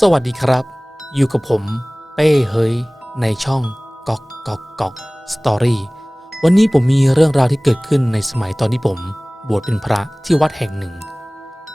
สวัสดีครับ อยู่กับผม เป้เฮยในช่องก๊อกก๊อกก๊อกสตอรี่วันนี้ผมมีเรื่องราวที่เกิดขึ้นในสมัยตอนที่ผม บวชเป็นพระที่วัดแห่งหนึ่ง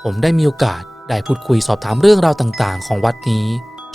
ผมได้มีโอกาสได้พูดคุยสอบถามเรื่องราวต่างๆ ของวัดนี้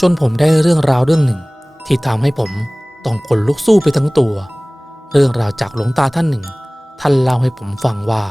จนผมได้เรื่องราวเรื่องหนึ่ง ที่ทำให้ผมต้องขนลุกสู้ไปทั้งตัว เรื่องราวจากหลวงตาท่านหนึ่ง ท่านเล่าให้ผมฟังว่า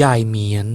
ยายเมียน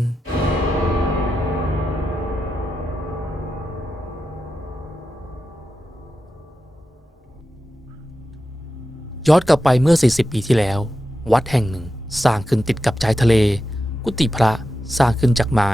ย้อนกลับไปเมื่อ 40 ปีที่แล้ว วัดแห่งหนึ่งสร้างขึ้นติดกับชายทะเล กุฏิพระสร้างขึ้นจากไม้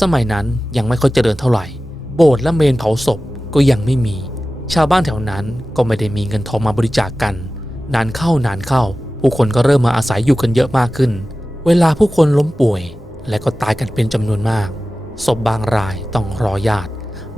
สมัยนั้นยังไม่ค่อยเจริญเท่าไหร่ โบสถ์และเมนเผาศพก็ยังไม่มี ชาวบ้านแถวนั้นก็ไม่ได้มีเงินทองมาบริจาคกกัน นานเข้านานเข้า ผู้คนก็เริ่มมาอาศัยอยู่กันเยอะมากขึ้น เวลาผู้คนล้มป่วย และก็ตายกันเป็นจำนวนมาก ศพบางรายต้องรอญาติ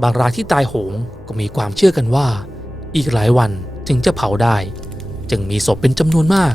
บางรายที่ตายโหงก็มีความเชื่อกันว่า อีกหลายวันจึงจะเผาได้ จึงมีศพเป็นจำนวนมาก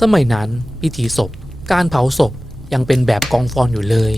สมัยนั้นพิธีศพ การเผาศพยังเป็นแบบกองฟอนอยู่เลย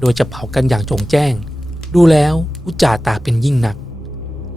โดยจะเผากันอย่างจงแจ้ง ดูแล้วอุจจาตาเป็นยิ่งหนัก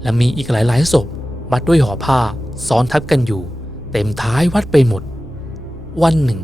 และมีอีกหลายๆศพมัดด้วยห่อผ้าซ้อนทับกันอยู่ เต็มท้ายวัดไปหมด วันหนึ่ง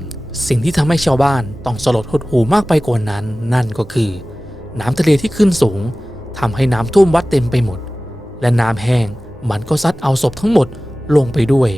สิ่งที่ทำให้ชาวบ้านต้องสลดหดหูมากไปกว่านั้น นั่นก็คือ น้ำทะเลที่ขึ้นสูงทำให้น้ำท่วมวัดเต็มไปหมด และน้ำแห้งมันก็ซัดเอาศพทั้งหมดลงไปด้วย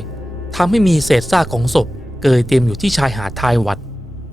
ทำให้มีเศษซากของศพ เกยเต็มอยู่ที่ชายหาดท้ายวัด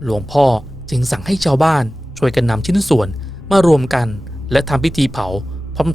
หลวงพ่อจึงสั่งให้ชาวบ้านช่วยกันนำชิ้นส่วนมารวมกัน และทำพิธีเผา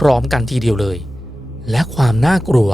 พร้อมๆกันทีเดียวเลย และความน่ากลัว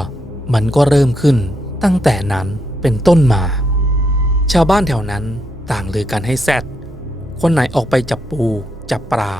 มันก็เริ่มขึ้นตั้งแต่นั้นเป็นต้นมา ชาวบ้านแถวนั้นต่างลือกันให้แซดคนไหนออกไปจับปู จับปลา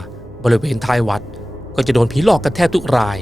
บริเวณท้ายวัด ก็จะโดนผีหลอกกันแทบทุกราย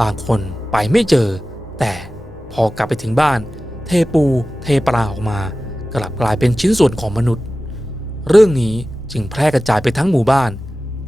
บางคนไปไม่เจอ แต่พอกลับไปถึงบ้าน เทปูเทปลาออกมา กลับกลายเป็นชิ้นส่วนของมนุษย์ เรื่องนี้จึงแพร่กระจายไปทั้งหมู่บ้าน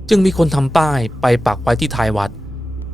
จึงมีคนทำป้ายไปปักไว้ที่ท้ายวัด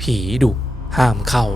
ผีดุห้ามเข้า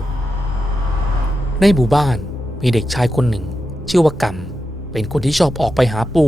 ในหมู่บ้านมีเด็กชายคนหนึ่ง ชื่อว่ากำเป็นคนที่ชอบออกไปหาปู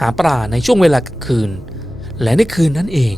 หาปลาในช่วงเวลากลางคืน และในคืนนั้นเอง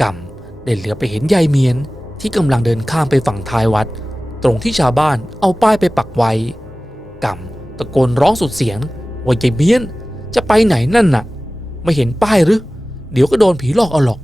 กำได้เหลือไปเห็นยายเมียนที่กำลังเดินข้ามไปฝั่งท้ายวัด ตรงที่ชาวบ้านเอาป้ายไปปักไว้กำ ตะโกนร้องสุดเสียงว่ายายเมียนจะไปไหนนั่นน่ะ ไม่เห็นป้ายหรือ เดี๋ยวก็โดนผีหลอกเอาหรอก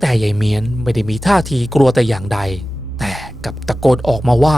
แต่ยายเมียนไม่ได้มีท่าทีกลัวแต่อย่างใด แต่กับตะโกนออกมาว่า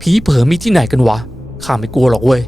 ผีเผอมีที่ไหนกันวะข้าไม่กลัวหรอกเว้ย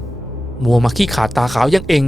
มัวมาขี้ขาดตาขาวอยังเอง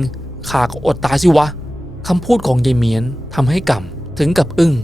ข้าก็อดตายสิวะคำพูดของยายเมียนทำให้กำถึงกับอึ้ง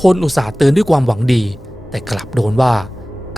คนอุตส่าห์เตือนด้วยความหวังดี แต่กลับโดนว่า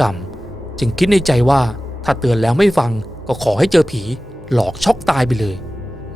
กำจึงคิดในใจว่าถ้าเตือนแล้วไม่ฟัง ก็ขอให้เจอผีหลอกช็อกตายไปเลย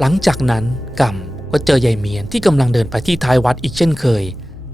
หลังจากนั้นกำก็เจอยายเมียนที่กำลังเดินไปที่ท้ายวัดอีกเช่นเคย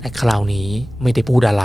แต่คราวนี้ไม่ได้พูดอะไร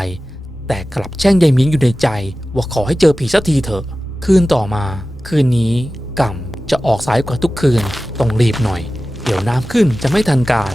แต่กลับแช่งยายเมียนอยู่ในใจ ว่าขอให้เจอผีสักทีเถอะ คืนต่อมา คืนนี้กำจะออกสายกว่าทุกคืนต้องรีบหน่อย เดี๋ยวน้ำขึ้นจะไม่ทันการ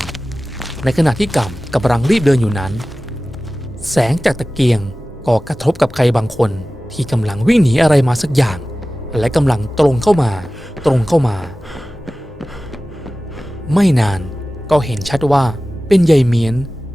ในขณะที่กำกำลังรีบเดินอยู่นั้น แสงจากตะเกียงก็กระทบกับใครบางคนที่กำลังวิ่งหนีอะไรมาสักอย่าง และกำลังตรงเข้ามา ตรงเข้ามา ไม่นานก็เห็นชัดว่าเป็นยายเมียน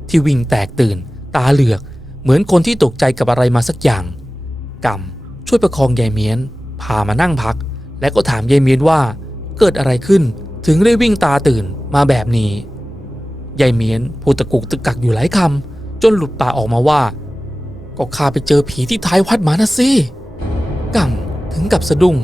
ที่วิ่งแตกตื่น ตาเหลือก เหมือนคนที่ตกใจกับอะไรมาสักอย่างกำช่วยประคองยายเมียนพามานั่งพัก และก็ถามยายเมียนว่า เกิดอะไรขึ้นถึงได้วิ่งตาตื่นมาแบบนี้ยายเมียนพูดตะกุกตะกักอยู่หลายคำจนหลุดปากออกมาว่า ก็ข้าไปเจอผีที่ท้ายวัดมานะสิกำ ถึงกับสะดุ้ง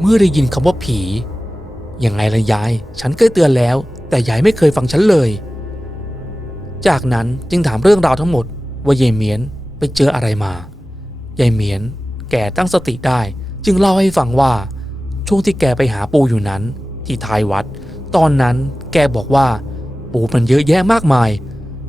เมื่อได้ยินคำว่าผี ยังไงล่ะยาย ฉันเคยเตือนแล้ว แต่ยายไม่เคยฟังฉันเลย จากนั้นจึงถามเรื่องราวทั้งหมด ว่ายายเมียนไปเจออะไรมายายเมียน แกตั้งสติได้ จึงเล่าให้ฟังว่า ช่วงที่แกไปหาปูอยู่นั้น ที่ท้ายวัด ตอนนั้นแกบอกว่า ปูมันเยอะแยะมากมาย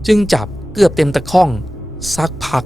จึงจับเกือบเต็มตะข้องสักพัก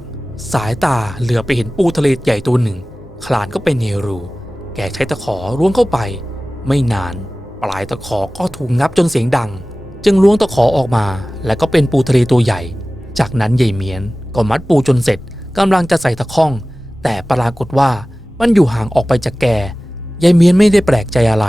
สายตาเหลือไปเห็นปูทะเลใหญ่ตัวหนึ่ง คลานก็ไปในรู แกใช้ตะขอล้วงเข้าไป ไม่นาน ปลายตะขอก็ถูกงับจนเสียงดัง จึงล้วงตะขอออกมา และก็เป็นปูทะเลตัวใหญ่ จากนั้นยายเมียนก็มัดปูจนเสร็จกำลังจะใส่ตะข้อง แต่ปรากฏว่ามันอยู่ห่างออกไปจากแกยายเมียนไม่ได้แปลกใจอะไร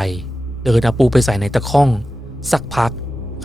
เดินเอาปูไปใส่ในตะข้อง สักพัก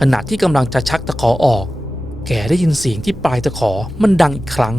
ขณะที่กำลังจะชักตะขอออก แกได้ยินเสียงที่ปลายตะขอมันดังอีกครั้ง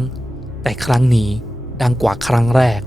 แต่ครั้งนี้ดังกว่าครั้งแรก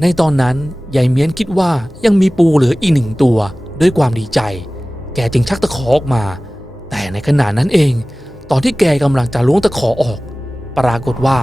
ในตอนนั้นยายเมียนคิดว่ายังมีปูเหลืออีกหนึ่งตัว ด้วยความดีใจ แกจึงชักตะขอออกมา แต่ในขณะนั้นเอง ตอนที่แกกำลังจะล้วงตะขอออก ปรากฏว่า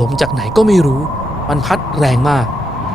ลมจากไหนก็ไม่รู้ มันพัดแรงมาก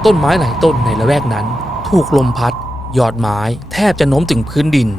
ต้นไม้หลายต้นในละแวกนั้น ถูกลมพัด ยอดไม้แทบจะโน้มถึงพื้นดิน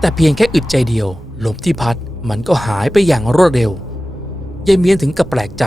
แต่เพียงแค่อึดใจเดียว ลมที่พัดมันก็หายไปอย่างรวดเร็วยายเมียนถึงกับแปลกใจ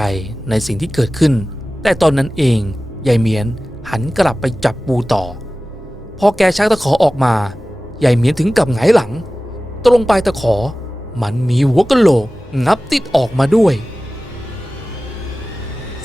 ในสิ่งที่เกิดขึ้น แต่ตอนนั้นเอง ยายเมียนหันกลับไปจับปูต่อ พอแกชักตะขอออกมายายเมียนถึงกับหงายหลัง ตรงปลายตะขอ มันมีหัวกะโหลกงับติดออกมาด้วย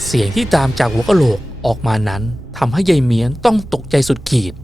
เสียงที่ตามจากหัวกะโหลกออกมานั้นทำให้ยายเมียนต้องตกใจสุดขีด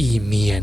อีเมียน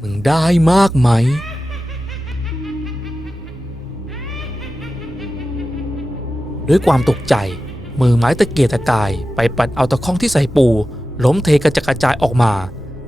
มึงได้มากไหมด้วยความตกใจ มือไม้ตะเกียกตะกายไปปัดเอาตะข้องที่ใส่ปู ล้มเทกระจดกระจายออกมา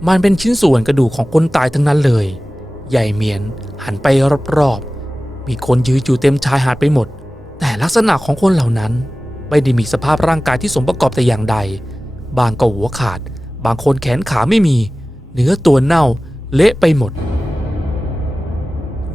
มันเป็นชิ้นส่วนกระดูกของคนตายทั้งนั้นเลย ใหญ่เมียนหันไปรอบๆ มีคนยืนอยู่เต็มชายหาดไปหมด แต่ลักษณะของคนเหล่านั้น ไม่ได้มีสภาพร่างกายที่สมประกอบแต่อย่างใด บางก็หัวขาด บางคนแขนขาไม่มี เนื้อตัวเน่าเละไปหมด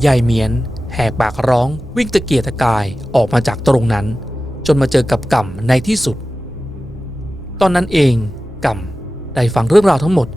ยายเมียนแหกปากร้องวิ่งตะเกียกตะกายออกมาจากตรงนั้น จนมาเจอกับก่ำในที่สุด ตอนนั้นเองก่ำได้ฟังเรื่องราวทั้งหมด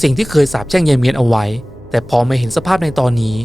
สิ่งที่เคยสาบแช่งยายเมียนเอาไว้ แต่พอมาเห็นสภาพในตอนนี้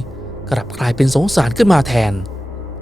กลับกลายเป็นสงสารขึ้นมาแทน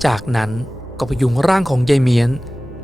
จากนั้นก็พยุงร่างของยายเมียน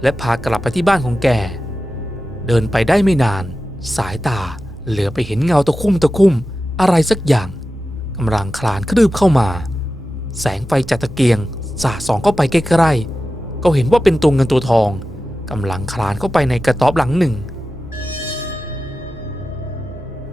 และพากลับไปที่บ้านของแก เดินไปได้ไม่นาน สายตาเหลือไปเห็นเงาตะคุ่มตะคุ่มอะไรสักอย่างกำลังคลานคลืบเข้ามา แสงไฟจากตะเกียงสาดส่องเข้าไปใกล้ๆ ก็เห็นว่าเป็นตัวเงินตัวทองกำลังคลานเข้าไปในกระต๊อบหลังหนึ่ง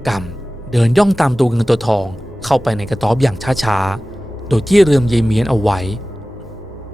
กำเดินย่องตามตัวเงินตัวทองเข้าไปในกระต๊อบอย่างช้าๆ โดยที่เรือมเยายเมียนเอาไว้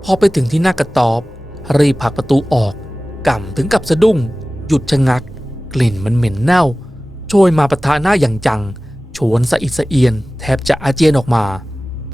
พอไปถึงที่หน้ากระต๊อบ รีบผลักประตูออกกำถึงกับสะดุ้ง หยุดชะงัก กลิ่นมันเหม็นเน่าโชยมาปะทะหน้าอย่างจังชวนสะอิดสะเอียน แทบจะอาเจียนออกมา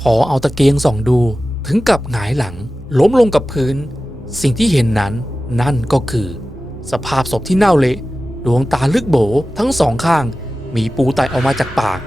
พอเอาตะเกียงส่องดูถึงกับหงายหลัง ล้มลงกับพื้น สิ่งที่เห็นนั้นนั่นก็คือ สภาพศพที่เน่าเละดวงตาลึกโบทั้งสองข้าง มีปูไตออกมาจากปาก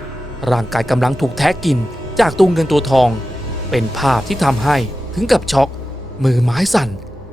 ร่างกายกำลังถูกแทะกินจากตัวเงินตัวทอง เป็นภาพที่ทำให้ถึงกับช็อก มือไม้สั่น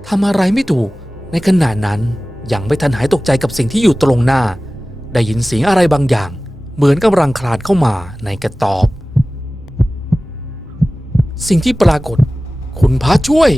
ทำอะไรไม่ถูก ในขณะนั้นยังไม่ทันหายตกใจกับสิ่งที่อยู่ตรงหน้า ได้ยินเสียงอะไรบางอย่าง เหมือนกำลังคลานเข้ามาในกระตอบ สิ่งที่ปรากฏ คุณพระช่วย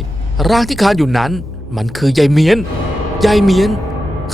ร่างที่คลานอยู่นั้น มันคือยายเมียนยายเมียน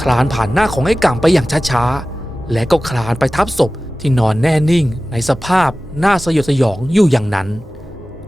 คลานผ่านหน้าของไอ้ก่ำไปอย่างช้าๆ และก็คลานไปทับศพที่นอนแน่นิ่งในสภาพหน้าสยดสยองอยู่อย่างนั้น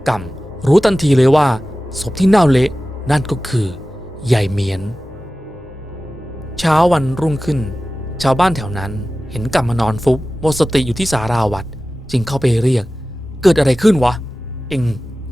ก่ำรู้ทันทีเลยว่า ศพที่เน่าเละนั่นก็คือยายเมียน เช้าวันรุ่งขึ้น ชาวบ้านแถวนั้นเห็นกลับมานอนฟุบหมดสติอยู่ที่สาราวัดจึงเข้าไปเรียก เกิดอะไรขึ้นวะ เอ็ง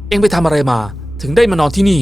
เอ็งไปทำอะไรมา ถึงได้มานอนที่นี่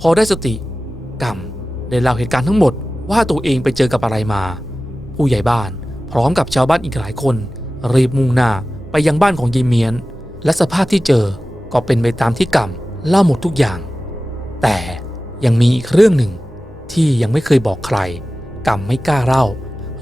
พอได้สติกำได้เล่าเหตุการณ์ทั้งหมดว่าตัวเองไปเจอกับอะไรมา ผู้ใหญ่บ้านพร้อมกับชาวบ้านอีกหลายคน รีบมุ่งหน้าไปยังบ้านของยายเมียน และสภาพที่เจอก็เป็นไปตามที่กำเล่าหมดทุกอย่าง แต่ยังมีอีกเรื่องหนึ่งที่ยังไม่เคยบอกใครกำไม่กล้าเล่า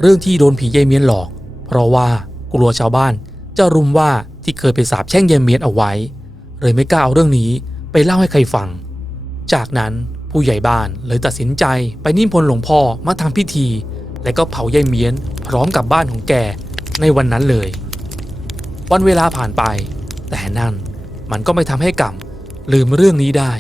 เรื่องที่โดนผียายเมียนหลอก เพราะว่ากลัวชาวบ้านจะรุมว่าที่เคยไปสาบแช่งยายเมียนเอาไว้เลยไม่กล้าเอาเรื่องนี้ไปเล่าให้ใครฟัง จากนั้นผู้ใหญ่บ้านเลยตัดสินใจไปนิมนต์หลวงพ่อมาทำพิธี และก็เผายายเมียนพร้อมกับบ้านของแกในวันนั้นเลย วันเวลาผ่านไป แต่นั่นมันก็ไม่ทำให้กำลืมเรื่องนี้ได้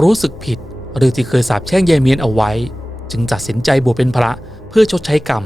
รู้สึกผิดหรือที่เคยสาบแช่งยายเมียนเอาไว้ จึงตัดสินใจบวชเป็นพระเพื่อชดใช้กรรม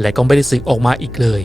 และก็ไม่ได้สึกออกมาอีกเลย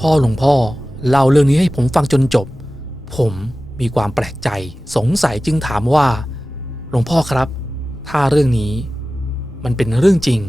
พ่อหลวงพ่อเล่าเรื่องนี้ให้ผมฟังจนจบ ผมมีความแปลกใจสงสัยจึงถามว่า หลวงพ่อครับ ถ้าเรื่องนี้มันเป็นเรื่องจริง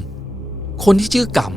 คนที่ชื่อกรรม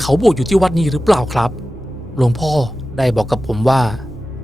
เขาบวชอยู่ที่วัดนี้หรือเปล่าครับ หลวงพ่อได้บอกกับผมว่า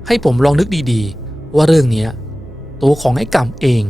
ให้ผมลองนึกดีๆ ว่าเรื่องนี้ตัวของไอ้กรรมเอง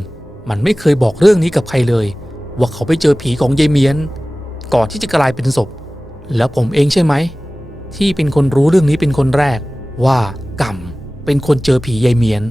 มันไม่เคยบอกเรื่องนี้กับใครเลย ว่าเขาไปเจอผีของยายเมียน ก่อนที่จะกลายเป็นศพ แล้วผมเองใช่ไหม ที่เป็นคนรู้เรื่องนี้เป็นคนแรก ว่ากรรมเป็นคนเจอผียายเมียน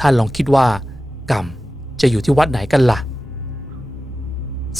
ท่านลองคิดว่ากรรม จะอยู่ที่วัดไหนกันล่ะ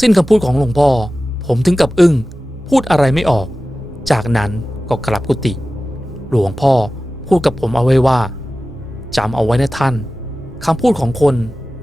สิ้นคำพูดของหลวงพ่อ ผมถึงกับอึ้ง พูดอะไรไม่ออก จากนั้นก็กลับกุฏิหลวงพ่อพูดกับผมเอาไว้ว่าจำเอาไว้นะท่านคำพูดของคน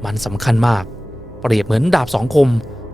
มันสำคัญมาก เปรียบเหมือนดาบสองคม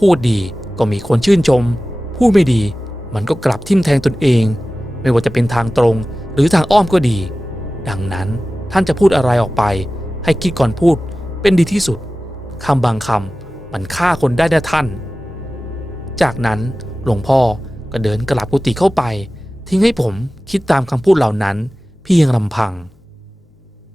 พูดดีก็มีคนชื่นชม พูดไม่ดี มันก็กลับทิ่มแทงตนเอง ไม่ว่าจะเป็นทางตรงหรือทางอ้อมก็ดี ดังนั้นท่านจะพูดอะไรออกไป ให้คิดก่อนพูดเป็นดีที่สุด คำบางคำมันฆ่าคนได้นะท่าน จากนั้นหลวงพ่อก็เดินกลับกุฏิเข้าไป ทิ้งให้ผมคิดตามคำพูดเหล่านั้นเพียงลำพัง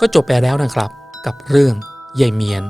ก็จบไปแล้วนะครับ กับเรื่องยายเมียน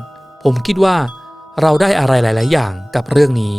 ผมคิดว่าเราได้อะไรหลาย ๆ อย่างกับเรื่องนี้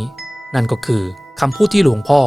นั่นก็คือคำพูดที่หลวงพ่อ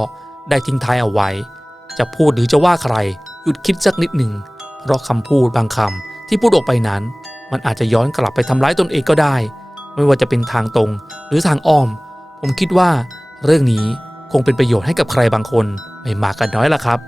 ได้ทิ้งท้ายเอาไว้ จะพูดหรือจะว่าใครหยุดคิดสักนิดหนึ่ง เพราะคำพูดบางคำที่พูดออกไปนั้น มันอาจจะย้อนกลับไปทำร้ายตนเองก็ได้ ไม่ว่าจะเป็นทางตรงหรือทางอ้อม ผมคิดว่าเรื่องนี้คงเป็นประโยชน์ให้กับใครบางคนไม่มากกันน้อยละครับ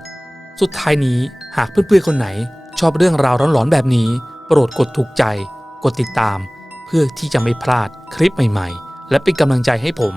สุดท้ายนี้หากเพื่อนๆคนไหน ชอบเรื่องราวร้อนๆแบบนี้ โปรดกดถูกใจ กดติดตาม เพื่อที่จะไม่พลาดคลิปใหม่ๆ และเป็นกำลังใจให้ผม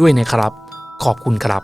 ด้วยนะครับ ขอบคุณครับ